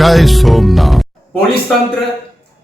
જય સોમનાથ. પોલીસ તંત્ર,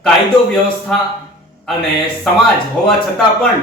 કાયદો વ્યવસ્થા અને સમાજ હોવા છતાં પણ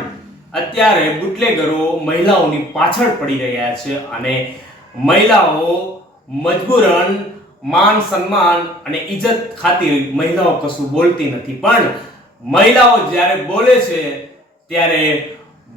અત્યારે બુટલેગરો મહિલાઓની પાછળ પડી રહ્યા છે અને મહિલાઓ મજબૂરન, માન સન્માન અને ઇજ્જત ખાતી મહિલાઓ કશું બોલતી નથી. પણ મહિલાઓ જ્યારે બોલે છે, ત્યારે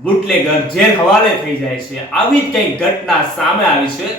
બુટલેગર જેલ હવાલે થઈ જાય છે. આવી જ કંઈક ઘટના સામે આવી છે.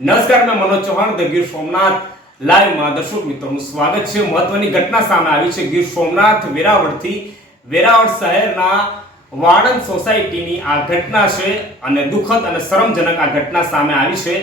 નમસ્કાર, મેં મનોજ ચૌહાણ, ધ ગીર સોમનાથ. લાઈવમાં દર્શક મિત્રોનું સ્વાગત છે. મહત્વની ઘટના સામે આવી છે. ગીર સોમનાથ વેરાવળથી વેરાવળ શહેરના વાણંદ સોસાયટીની આ ઘટના છે અને દુઃખદ અને શરમજનક આ ઘટના સામે આવી છે.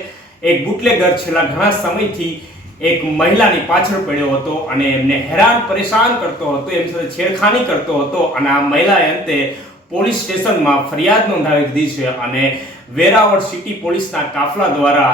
એક બુટલેગર છેલ્લા ઘણા સમયથી એક મહિલાની પાછળ પડ્યો હતો અને એમને હેરાન પરેશાન કરતો હતો. એમની સાથે છેડખાની કરતો હતો અને આ મહિલાએ અંતે પોલીસ સ્ટેશનમાં ફરિયાદ નોંધાવી દીધી છે અને વેરાવળ સિટી પોલીસના કાફલા દ્વારા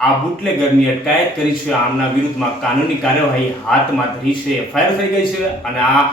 આ બુટલેગરની અટકાયત કરી છે. આમના વિરુદ્ધમાં કાનૂની કાર્યવાહી હાથમાં ધરી છે. એફઆઈઆર થઈ ગઈ છે અને આ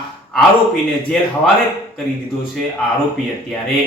આરોપીને જેલ હવાલે કરી દીધો છે. આ આરોપી અત્યારે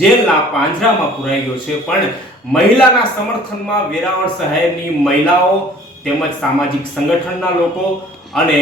જેલના પાંજરામાં પુરાઈ ગયો છે. પણ મહિલાના સમર્થનમાં વેરાવળ શહેરની મહિલાઓ તેમજ સામાજિક સંગઠનના લોકો અને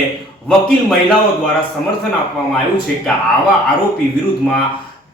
વકીલ મહિલાઓ દ્વારા સમર્થન આપવામાં આવ્યું છે કે આવા આરોપી વિરુદ્ધમાં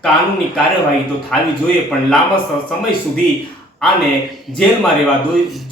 કાનૂની કાર્યવાહી તો થવી જોઈએ, પણ લાંબા સમય સુધી આને જેલમાં રહેવા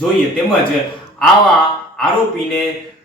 જોઈએ. તેમજ આવા આરોપીને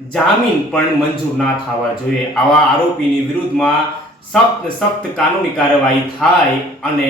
જામીન પણ મંજૂર ના થવા જોઈએ. આવા આરોપીની વિરુદ્ધમાં સખ્ત સખ્ત કાનૂની કાર્યવાહી થાય અને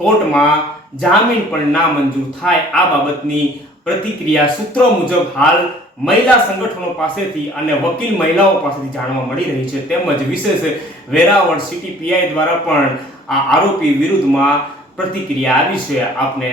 કોર્ટમાં જામીન પણ ના મંજૂર થાય. આ બાબતની પ્રતિક્રિયા સૂત્રો મુજબ હાલ મહિલા સંગઠનો પાસેથી અને વકીલ મહિલાઓ પાસેથી જાણવા મળી રહી છે. તેમજ વિશેષ વેરાવળ સિટી પીઆઈ દ્વારા પણ આ આરોપી વિરુદ્ધમાં પ્રતિક્રિયા આવી છે. આપને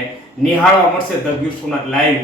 નિહાળવા મળશે ધ સોમનાથ લાઈવ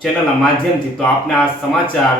ચેનલના માધ્યમથી. તો આપને આ સમાચાર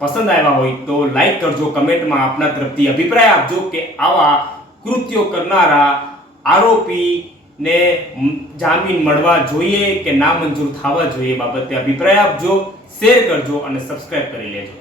પસંદ આવ્યા હોય તો લાઈક કરજો, કમેન્ટમાં આપના તરફથી અભિપ્રાય આપજો કે આવા કૃત્યો કરનારા આરોપીને જામીન મળવા જોઈએ કે ના મંજૂર થવા જોઈએ બાબતે અભિપ્રાય આપજો, શેર કરજો અને સબસ્ક્રાઇબ કરી લેજો.